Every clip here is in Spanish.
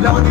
Love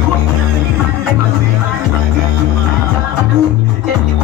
you.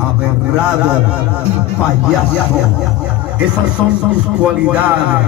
Aberrado y payaso. Esas son tus cualidades,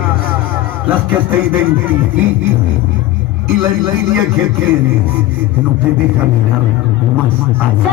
las que te identifican. Y la línea que tienes no te deja mirar más allá.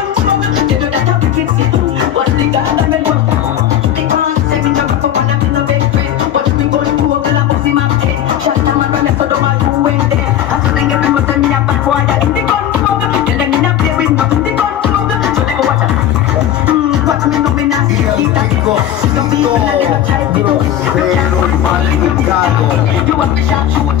maligado You. want the shot, shoot won't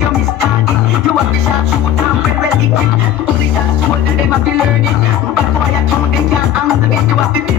you misguided You want shoot they learning But boy, I told they can't You have to be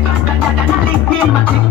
that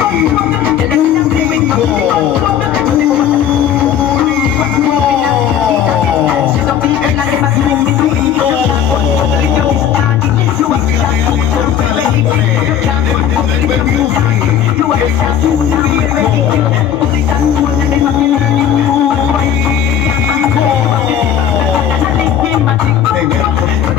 Brasil.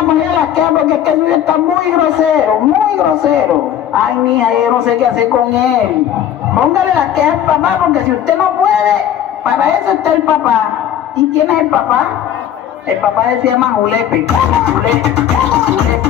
La que porque es suyo está muy grosero, muy grosero. Ay, mija, yo no sé qué hacer con él. Póngale la queja al papá, porque si usted no puede, para eso está el papá. ¿Y quién es el papá? El papá se llama Julepe. Julepe,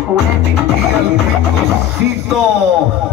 Julepe, Julepe.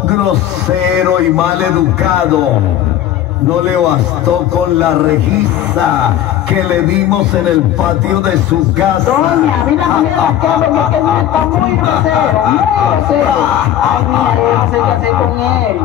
Grosero y mal educado. No le bastó con la regiza que le dimos en el patio de su casa. Doña, mira poner la queja porque es que el suyo está muy grosero, muy grosero. Ay, mija, yo no sé qué hacer con él.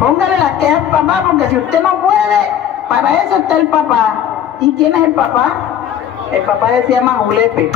Póngale la queja al papá, porque si usted no puede, para eso está el papá. ¿Y quién es el papá? El papá se llama Julepe.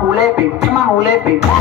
Julepe, Julepe, Julepe,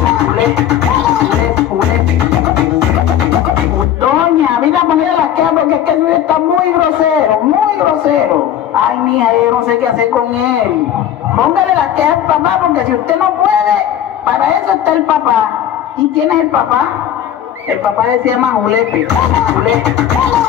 Ay, mija, yo no sé qué hacer con él. Póngale la queja al papá porque si usted no puede, para eso está el papá. ¿Y quién es el papá? El papá decía más julepe, julepe,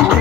julepe.